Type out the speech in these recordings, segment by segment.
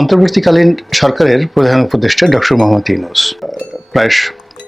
অন্তর্বর্তীকালীন সরকারের প্রধান উপদেষ্টা ডক্টর মোহাম্মদ ইউনুস। প্রায়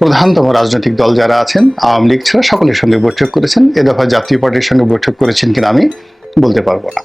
প্রধানতম রাজনৈতিক দল যারা আছেন, আওয়ামী লীগ ছাড়া সকলের সঙ্গে বৈঠক করেছেন। এ দফা জাতীয় পার্টির সঙ্গে বৈঠক করেছেন কিনা আমি বলতে পারব না।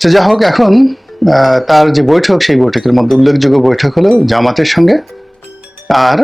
তো যা হোক, এখন তার যে বৈঠক, সেই বৈঠকের মধ্যে উল্লেখযোগ্য বৈঠক হলো জামাতের সঙ্গে আর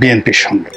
বিএনপির সঙ্গে।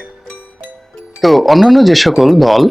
তো অন্যান্য যে সকল দল,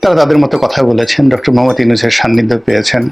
তারা তাদের মতো কথা বলেছেন। ডক্টর মোহাম্মদ ইউনুসের সান্নিধ্য পেয়েছেন।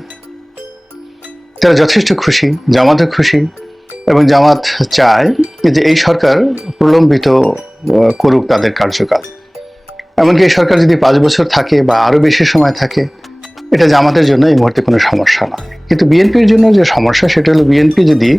তারা যথেষ্ট খুশি, জামাতও খুশি এবং জামাত চায় যে এই সরকার প্রলম্বিত করুক তাদের কার্যকাল। এমনকি এই সরকার যদি পাঁচ বছর থাকে বা আরও বেশি সময় থাকে, এটা জামাতের জন্য এই মুহূর্তে কোনো সমস্যা নয় কিন্তু বিএনপির জন্য যে সমস্যা, সেটা হলো বিএনপি যদি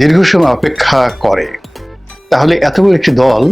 দীর্ঘ সময় অপেক্ষা করে, তাহলে এত বড় একটি দল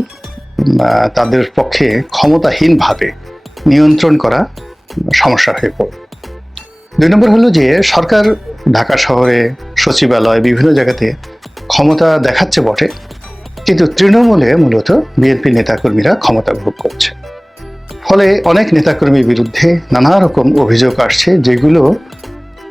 তাদের পক্ষে ক্ষমতাহীনভাবে নিয়ন্ত্রণ করা সমস্যা হয়ে পড়বে। দুই নম্বর হলো যে সরকার ঢাকা শহরে সচিবালয়, বিভিন্ন জায়গাতে ক্ষমতা দেখাচ্ছে বটে, কিন্তু তৃণমূলে মূলত বিএনপি নেতাকর্মীরা ক্ষমতা ভোগ করছে। ফলে অনেক নেতাকর্মীর বিরুদ্ধে নানা রকম অভিযোগ আসছে, যেগুলো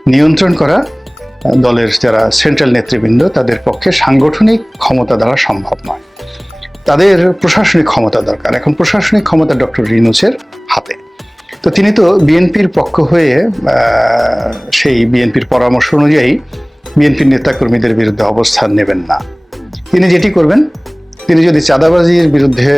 নিয়ন্ত্রণ করা দলের যারা সেন্ট্রাল নেতৃবৃন্দ, তাদের পক্ষে সাংগঠনিক ক্ষমতা দ্বারা সম্ভব নয়। তাদের প্রশাসনিক ক্ষমতা দরকার। এখন প্রশাসনিক ক্ষমতা ডক্টর রিনুসের হাতে। তো তিনি তো বিএনপির পক্ষ হয়ে সেই বিএনপির পরামর্শ অনুযায়ী বিএনপির নেতাকর্মীদের বিরুদ্ধে অবস্থান নেবেন না। তিনি যেটি করবেন, তিনি যদি চাঁদাবাজির বিরুদ্ধে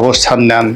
অবস্থান নেন,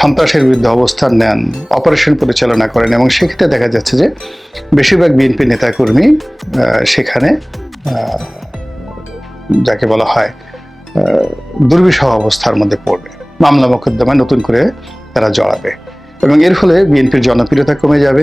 সন্ত্রাসের বিরুদ্ধে অবস্থান নেন, অপারেশন পরিচালনা করেন এবং সেক্ষেত্রে দেখা যাচ্ছে যে বেশিরভাগ বিএনপি নেতাকর্মী সেখানে যাকে বলা হয় দুর্বিষহ অবস্থার মধ্যে পড়বে। মামলা মোকদ্দমায় নতুন করে তারা জড়াবে। এবং এর ফলে বিএনপির জনপ্রিয়তা কমে যাবে,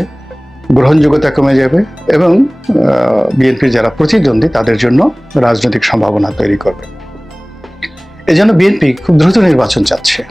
গ্রহণযোগ্যতা কমে যাবে এবং বিএনপির যারা প্রতিদ্বন্দ্বী তাদের জন্য রাজনৈতিক সম্ভাবনা তৈরি করবে। এজন্য বিএনপি খুব দ্রুত নির্বাচন চাচ্ছে।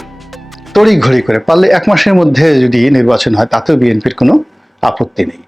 তড়ি ঘড়ি করে, পারলে এক মাসের মধ্যে যদি নির্বাচন হয় তাতেও বিএনপির কোনো আপত্তি নেই।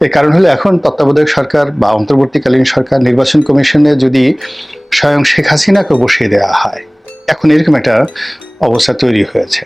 এর কারণ হলো এখন তত্ত্বাবধায়ক সরকার বা অন্তর্বর্তীকালীন সরকার নির্বাচন কমিশনে যদি স্বয়ং শেখ হাসিনাকে বসিয়ে দেওয়া হয়, এখন এরকম একটা অবস্থা তৈরি হয়েছে।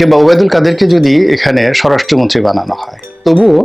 কিংবা ওবায়দুল কাদেরকে যদি এখানে স্বরাষ্ট্রমন্ত্রী বানানো হয় তবুও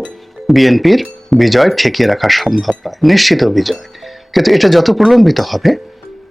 বিএনপির বিজয় ঠেকিয়ে রাখা সম্ভব নয়, নিশ্চিত বিজয়। কিন্তু এটা যত প্রলম্বিত হবে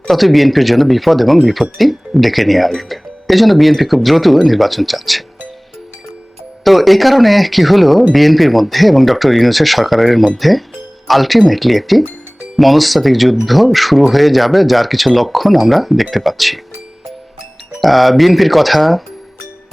তত বিএনপির জন্য বিপদ এবং বিপত্তি ডেকে নিয়ে আসবে। এই জন্য বিএনপি খুব দ্রুত নির্বাচন চাচ্ছে। তো এই কারণে কি হলো, বিএনপির মধ্যে এবং ডক্টর ইউনুসের সরকারের মধ্যে আলটিমেটলি একটি মনস্তাত্ত্বিক যুদ্ধ শুরু হয়ে যাবে, যার কিছু লক্ষণ আমরা দেখতে পাচ্ছি। বিএনপির কথা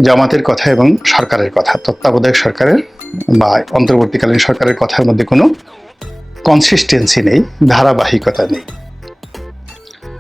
জামাতের কথা এবং সরকারের কথা, তত্ত্বাবধায়ক সরকারের বা অন্তর্বর্তীকালীন সরকারের কথার মধ্যে কোনো কনসিস্টেন্সি নেই, ধারাবাহিকতা নেই।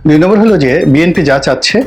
দুই নম্বর হলো যে বিএনপি যা চাচ্ছে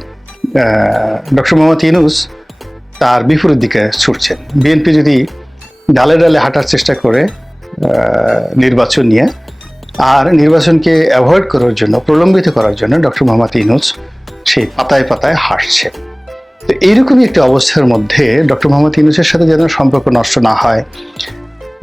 ডক্টর মোহাম্মদ ইউনুস তার বিপরীত দিকে ছুটছেন। বিএনপি যদি ডালে ডালে হাঁটার চেষ্টা করে নির্বাচন নিয়ে, আর নির্বাচনকে অ্যাভয়েড করার জন্য, প্রলম্বিত করার জন্য ডক্টর মোহাম্মদ ইউনুস সেই পাতায় পাতায় হাসছে তো এইরকমই একটি অবস্থার মধ্যে ডক্টর মোহাম্মদ ইউনুসের সাথে যেন সম্পর্ক নষ্ট না হয়,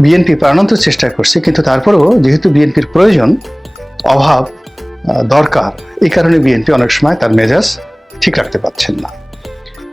বিএনপি প্রাণান্ত চেষ্টা করছে, কিন্তু তারপরেও যেহেতু বিএনপির প্রয়োজন, অভাব দরকার, এই কারণে বিএনপি অনেক সময় তার মেজাজ ঠিক রাখতে পারছেন না।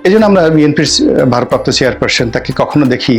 এই জন্য আমরা বিএনপির ভারপ্রাপ্ত চেয়ারপারসন তাকে কখনো দেখি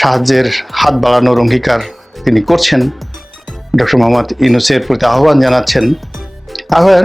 সাহায্যের হাত বাড়ানোর অঙ্গীকার তিনি করছেন। ডক্টর মোহাম্মদ ইউনুসের প্রতি আহ্বান জানাচ্ছেন। আবার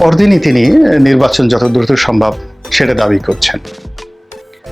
পরদিনই তিনি নির্বাচন যত দ্রুত সম্ভব সেটা দাবি করছেন।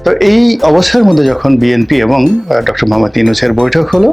তো এই অবস্থার মধ্যে যখন বিএনপি এবং ডক্টর মোহাম্মদ ইউনুসের বৈঠক হলো,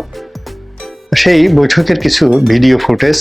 সেই বৈঠকের কিছু ভিডিও ফুটেজ,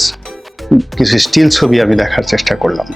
কিছু স্টিল ছবি আমি দেখার চেষ্টা করলাম।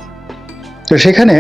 তো সেখানে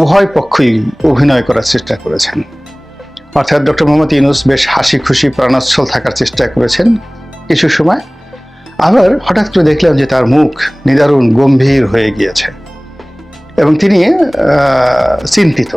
উভয় পক্ষই অভিনয় করার চেষ্টা করেছেন। অর্থাৎ ডক্টর মোহাম্মদ ইউনুস বেশ হাসি খুশি, প্রাণোচ্ছল থাকার চেষ্টা করেছেন কিছু সময়। আবার হঠাৎ করে দেখলাম যে তার মুখ নিদারুণ গম্ভীর হয়ে গিয়েছে। এবং তিনি চিন্তিত,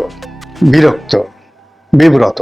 বিরক্ত, বিব্রত।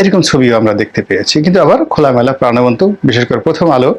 এরকম ছবিও আমরা দেখতে পেয়েছি। কিন্তু আবার খোলামেলা, প্রাণবন্ত, বিশেষ করে প্রথম আলো,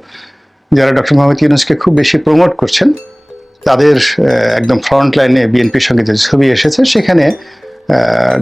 যারা ডক্টর মোহাম্মদ ইউনুসকে খুব বেশি প্রমোট করছেন, তাদের একদম ফ্রন্ট লাইনে বিএনপির সঙ্গে যে ছবি এসেছে, সেখানে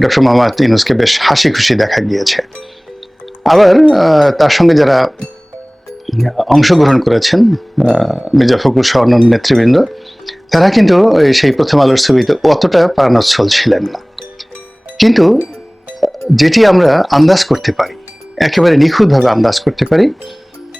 ডক্টর মোহাম্মদ ইউনুসকে বেশ হাসি খুশি দেখা গিয়েছে। আবার তার সঙ্গে যারা অংশগ্রহণ করেছেন মির্জা ফখরুল সহ অন্যান্য নেতৃবৃন্দ তারা কিন্তু সেই প্রথম আলোর ছবিতে অতটা প্রাণোচ্ছল ছিলেন না। কিন্তু যেটি আমরা আন্দাজ করতে পারি, একেবারে নিখুঁতভাবে আন্দাজ করতে পারি,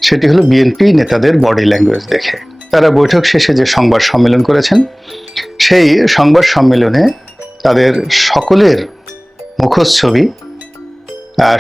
সেটি হলো বিএনপি নেতাদের বডি ল্যাঙ্গুয়েজ দেখে। তারা বৈঠক শেষে যে সংবাদ সম্মেলন করেছেন, সেই সংবাদ সম্মেলনে তাদের সকলের মুখচ্ছবি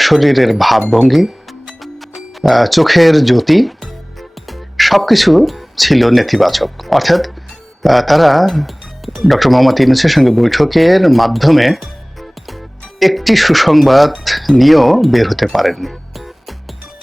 শরীরের ভাবভঙ্গি চোখের জ্যোতি সব কিছু ছিল নেতিবাচক। অর্থাৎ তারা ডক্টর মোহাম্মদ ইউনুসের সঙ্গে বৈঠকের মাধ্যমে একটি সুসংবাদ নিয়েও বের হতে পারেননি।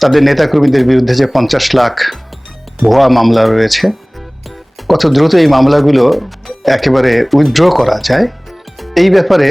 তাদের নেতাকর্মীদের বিরুদ্ধে যে পঞ্চাশ লাখ ভুয়া মামলা রয়েছে, কত দ্রুত এই মামলাগুলো একেবারে উইথড্র করা যায় এই ব্যাপারে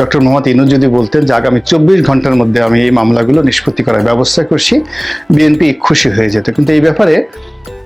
ডক্টর মোহাম্মদ ইনুজ যদি বলতেন যে আগামী চব্বিশ ঘণ্টার মধ্যে আমি এই মামলাগুলো নিষ্পত্তি করার ব্যবস্থা করছি, বিএনপি খুশি হয়ে যেত। কিন্তু এই ব্যাপারে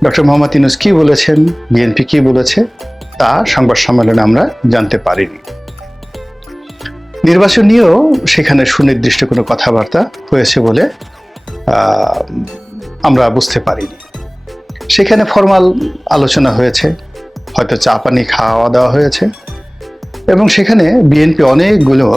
ডক্টর মোহাম্মদ ইনুজ কি বলেছেন, বিএনপি কি বলেছে, তা সংবাদ সম্মেলনে আমরা জানতে পারিনি। নির্বাচন নিয়েও সেখানে সুনির্দিষ্ট কোনো কথাবার্তা হয়েছে বলে আমরা বুঝতে পারিনি। সেখানে ফর্মাল আলোচনা হয়েছে, হয়তো চা পানি খাওয়া দাওয়া হয়েছে। এবং সেখানে বিএনপি অনেকগুলো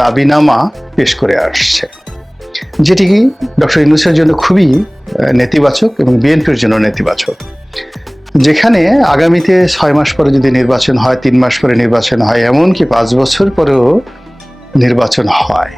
দাবিনামা পেশ করে আসছে, যেটি কি ডক্টর ইউনুসের জন্য খুবই নেতিবাচক এবং বিএনপির জন্য নেতিবাচক। যেখানে আগামীতে ছয় মাস পরে যদি নির্বাচন হয়, তিন মাস পরে নির্বাচন হয়, এমনকি পাঁচ বছর পরেও নির্বাচন হয়।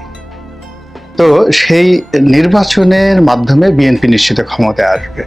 তো সেই নির্বাচনের মাধ্যমে বিএনপি নিশ্চিত ক্ষমতায় আসবে।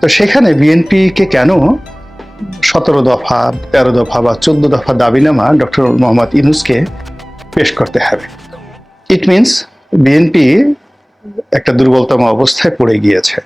তো সেখানে বিএনপিকে কেন সতেরো দফা, তেরো দফা বা চোদ্দ দফা দাবিনামা ডক্টর মোহাম্মদ ইনুসকে পেশ করতে হবে। ইট মিনস বিএনপি একটা দুর্বলতম অবস্থায় পড়ে গিয়েছে।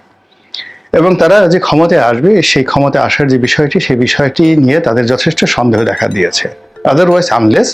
এবং তারা যে ক্ষমতায় আসবে, সেই ক্ষমতায় আসার যে বিষয়টি, সেই বিষয়টি নিয়ে তাদের যথেষ্ট সন্দেহ দেখা দিয়েছে। আদারওয়াইজ আনলেস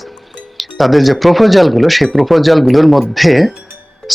তাদের যে প্রপোজালগুলো সেই প্রপোজালগুলোর মধ্যে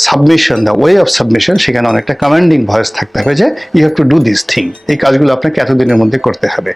submission the way of submission সেখানে অনেকটা কমান্ডিং ভয়েস থাকতে হবে যে you have to do this thing এই কাজগুলো আপনাকে এতদিনের মধ্যে করতে হবে।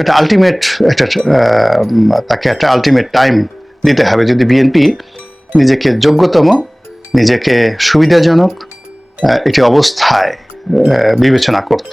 একটা আলটিমেট একটা তাকে একটা আলটিমেট টাইম দিতে হবে। যদি বিএনপি নিজেকে যোগ্যতম, নিজেকে সুবিধাজনক একটি অবস্থায় বিবেচনা করত।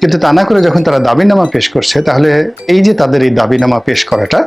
কিন্তু তা না করে যখন তারা দাবিনামা পেশ করছে, তাহলে এই যে তাদের এই দাবিনামা পেশ করাটা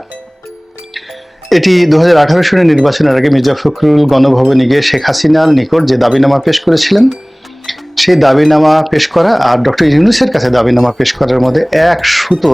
এটি দুহাজার আঠারো সালের নির্বাচনের আগে মির্জা ফখরুল গণভবনে গিয়ে শেখ হাসিনার নিকট যে দাবিনামা পেশ করেছিলেন, সেই দাবিনামা পেশ করা আর ডক্টর ইউনুসের কাছে দাবিনামা পেশ করার মধ্যে এক সুতো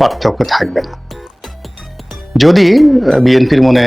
পার্থক্য থাকবে না। যদি বিএনপির মনে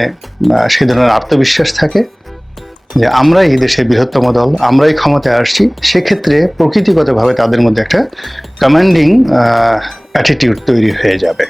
সেই ধরনের আত্মবিশ্বাস থাকে যে আমরাই এই দেশের বৃহত্তম দল, আমরাই ক্ষমতায় আসছি, সেক্ষেত্রে প্রকৃতিগতভাবে তাদের মধ্যে একটা কমান্ডিং অ্যাটিটিউড তৈরি হয়ে যাবে।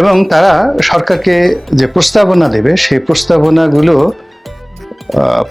এবং তারা সরকারকে যে প্রস্তাবনা দেবে, সেই প্রস্তাবনাগুলো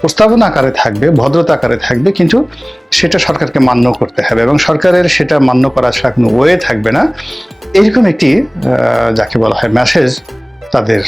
প্রস্তাবনা আকারে থাকবে, ভদ্রতা আকারে থাকবে, কিন্তু সেটা সরকারকে মান্য করতে হবে এবং সরকারের সেটা মান্য করা ছাড়া কোনো ওয়ে থাকবে না। এইরকম একটি যাকে বলা হয় মেসেজ তাদের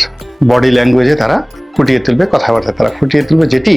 বডি ল্যাঙ্গুয়েজে তারা ফুটিয়ে তুলবে কথাবার্তা তারা ফুটিয়ে তুলবে, যেটি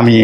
আমি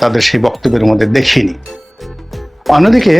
তাদের সেই বক্তব্যের মধ্যে দেখিনি। অন্যদিকে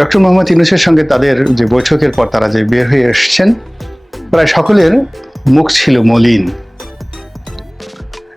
ডক্টর মোহাম্মদ ইউনুসের সঙ্গে তাদের যে বৈঠকের পর তারা যে বের হয়ে এসছেন, প্রায় সকলের মুখ ছিল মলিন।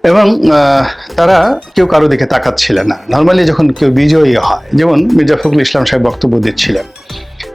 এবং তারা কেউ কারও দিকে তাকাচ্ছিলেন না। নর্মালি যখন কেউ বিজয়ী হয়, যেমন মির্জা ফখরুল ইসলাম সাহেব বক্তব্য দিচ্ছিলেন,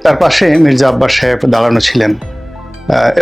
তার পাশে মির্জা আব্বাস সাহেব দাঁড়ানো ছিলেন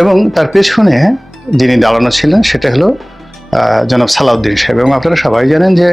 এবং তার পেছনে যিনি দাঁড়ানো ছিলেন, সেটা হলো জনাব সালাউদ্দিন সাহেব। এবং আপনারা সবাই জানেন যে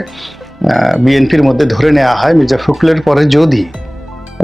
বিএনপির মধ্যে ধরে নেওয়া হয় মির্জা ফখরুলের পরে যদি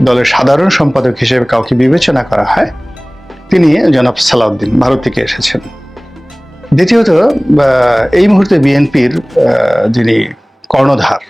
দলের সাধারণ সম্পাদক হিসেবে কাউকে বিবেচনা করা হয়, তিনি জনাব সালাউদ্দিন ভারত থেকে এসেছেন। দ্বিতীয়ত এই মুহূর্তে বিএনপির যিনি কর্ণধার,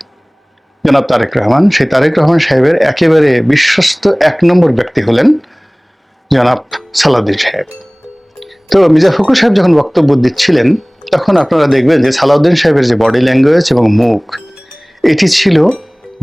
জনাব তারেক রহমান, সেই তারেক রহমান সাহেবের একেবারে বিশ্বস্ত এক নম্বর ব্যক্তি হলেন জনাব সালাউদ্দিন সাহেব। তো মির্জা ফখরুল সাহেব যখন বক্তব্য দিচ্ছিলেন, তখন আপনারা দেখবেন যে সালাউদ্দিন সাহেবের যে বডি ল্যাঙ্গুয়েজ এবং মুখ এটি ছিল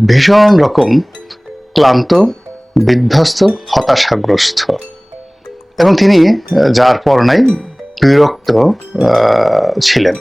ভীষণ রকম ক্লান্ত, বিধ্বস্ত, হতাশাগ্রস্ত। এবং তিনি যার পর নাই, বিরক্ত ছিলেন।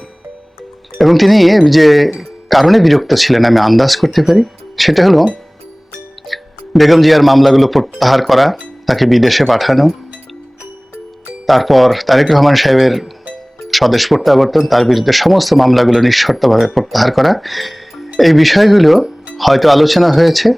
এবং তিনি যে কারণে বিরক্ত ছিলেন, আমি আন্দাজ করতে পারি, সেটা হলো, বেগম জিয়ার মামলাগুলো প্রত্যাহার করা, তাকে বিদেশে পাঠানো, তারপর তারেক রহমান সাহেবের স্বদেশ প্রত্যাবর্তন, তার বিরুদ্ধে সমস্ত মামলাগুলো নিঃশর্তভাবে প্রত্যাহার করা এই বিষয়গুলো হয়তো আলোচনা হয়েছে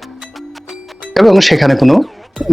এবং সেখানে কোনো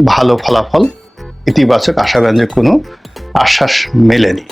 ভালো ফলাফল ইতিবাচক আশাব্যঞ্জক কোনো আশ্বাস মেলেনি।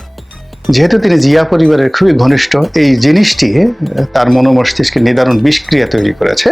যেহেতু তিনি জিয়া পরিবারের খুবই ঘনিষ্ঠ, এই জিনিসটি তার মনোমস্তিষ্কে নিদারুণ বিষক্রিয়া তৈরি করেছে,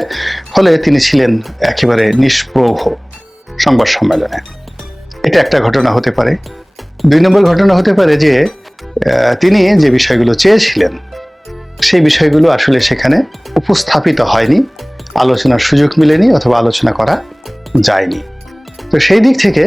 ফলে তিনি ছিলেন একেবারে নিষ্প্রভ সংবাদ সম্মেলনে। এটা একটা ঘটনা হতে পারে। দুই নম্বর ঘটনা হতে পারে যে তিনি যে বিষয়গুলো চেয়েছিলেন সেই বিষয়গুলো আসলে সেখানে উপস্থাপিত হয়নি, আলোচনার সুযোগ মিলেনি অথবা আলোচনা করা যায়নি। তো সেই দিক থেকে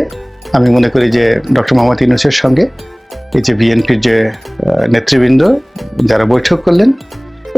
আমি মনে করি যে ডক্টর মোহাম্মদ ইউনুসের সঙ্গে এই যে বিএনপির যে নেতৃবৃন্দ যারা বৈঠক করলেন,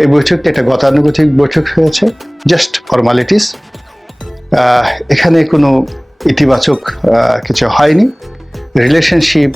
এই বৈঠকটা একটা গতানুগতিক বৈঠক হয়েছে জাস্ট ফর্মালিটিস এখানে কোনো ইতিবাচক কিছু হয়নি। রিলেশনশিপ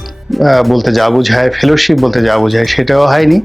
বলতে যা বোঝায় ফেলোশিপ বলতে যা বোঝায় সেটাও হয়নি।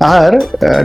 আর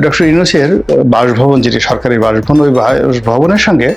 ডক্টর ইউনুসের বাসভবন যেটি সরকারি বাসভবন, ওই বাসভবনের সঙ্গে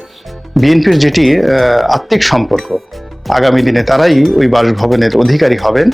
বিএনপির যেটি আত্মিক সম্পর্ক, আগামী দিনে তারাই ওই বাসভবনের অধিকারী হবেন।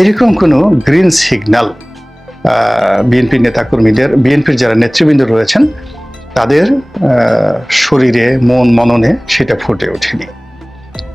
এরকম কোনো গ্রিন সিগন্যাল বিএনপির নেতাকর্মীদের, বিএনপির যারা নেতৃবৃন্দ রয়েছেন, তাদের শরীরে, মন মননে সেটা ফুটে ওঠেনি।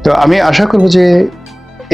তো আমি আশা করব যে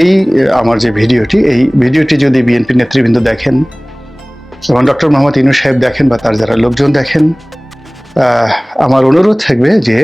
এই আমার যে ভিডিওটি, এই ভিডিওটি যদি বিএনপি নেতৃবৃন্দ দেখেন এবং ডক্টর মোহাম্মদ ইনু সাহেব দেখেন বা তার যারা লোকজন দেখেন আমার অনুরোধ থাকবে যে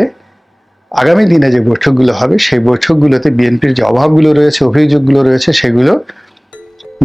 আগামী দিনে যে বৈঠকগুলো হবে, সেই বৈঠকগুলোতে বিএনপির যে অভাবগুলো রয়েছে, অভিযোগগুলো রয়েছে, সেগুলো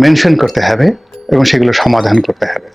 মেনশন করতে হবে এবং সেগুলো সমাধান করতে হবে।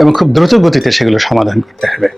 এবং খুব দ্রুত গতিতে সেগুলো সমাধান করতে হবে।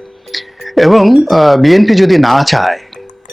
এবং বিএনপি যদি না চায়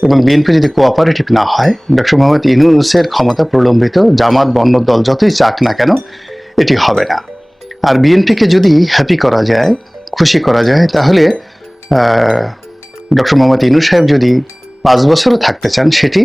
এবং বিএনপি যদি কোঅপারেটিভ না হয়, ডক্টর মোহাম্মদ ইনুসের ক্ষমতা প্রলম্বিত, জামাত বন্য দল যতই চাক না কেন, এটি হবে না। আর বিএনপিকে যদি হ্যাপি করা যায়, খুশি করা যায়, তাহলে ডক্টর মোহাম্মদ ইনু সাহেব যদি পাঁচ বছরও থাকতে চান, সেটি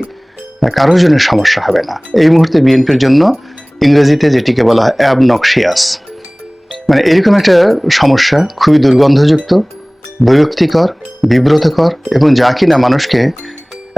কারোর জন্য সমস্যা হবে না। এই মুহূর্তে বিএনপির জন্য ইংরেজিতে যেটিকে বলা হয় অ্যাবনক্সিয়াস মানে এরকম একটা সমস্যা, খুবই দুর্গন্ধযুক্ত, বিরক্তিকর, বিব্রতকর, এবং যা কিনা মানুষকে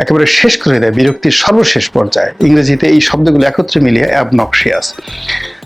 একেবারে শেষ করে দেয়, বিরক্তির সর্বশেষ পর্যায়ে। ইংরেজিতে এই শব্দগুলো একত্রে মিলিয়ে অ্যাবনক্সিয়াস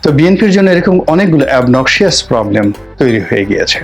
তো বিএনপির জন্য এরকম অনেকগুলো অ্যাবনক্সিয়াস প্রবলেম তৈরি হয়ে গিয়েছে।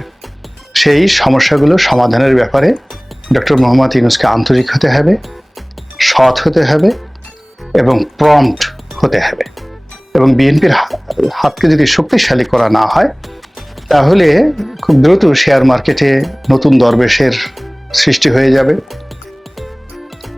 সেই সমস্যাগুলো সমাধানের ব্যাপারে ডক্টর মোহাম্মদ ইউনুসকে আন্তরিক হতে হবে, সৎ হতে হবে এবং প্রম্পট হতে হবে। এবং বিএনপির হাতকে যদি শক্তিশালী করা না হয়, তাহলে খুব দ্রুত শেয়ার মার্কেটে নতুন দরবেশের সৃষ্টি হয়ে যাবে।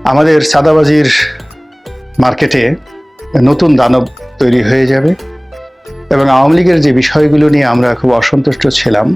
আমাদের চাঁদাবাজির মার্কেটে নতুন দানব তৈরি হয়ে যাবে। এবং আওয়ামী লীগের যে বিষয়গুলো নিয়ে আমরা খুব অসন্তুষ্ট ছিলাম,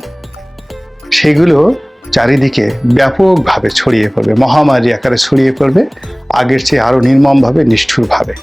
সেগুলো চারিদিকে ব্যাপকভাবে ছড়িয়ে পড়বে, মহামারী আকারে ছড়িয়ে পড়বে, আগের চেয়ে আরও নির্মমভাবে, নিষ্ঠুরভাবে।